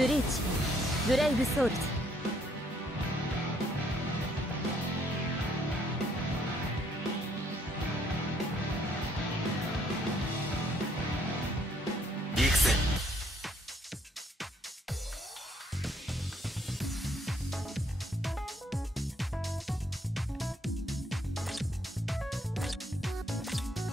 ブリーチブレイブソウルズ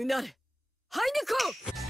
うなれ。ハイネコ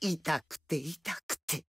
痛くて痛くて。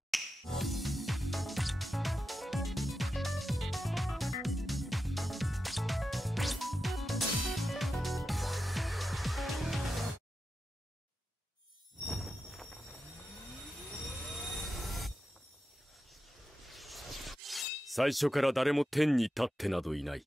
最初から誰も天に立ってなどいない。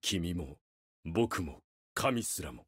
君も僕も神すらも。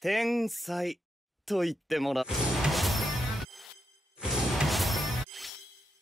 天才と言ってもら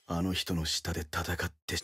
あの人の下で戦って。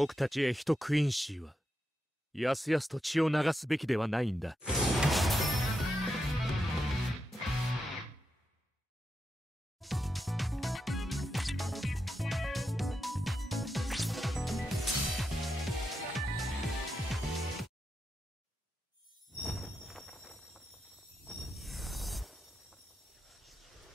僕たちへ人クインシーはやすやすと血を流すべきではないんだ。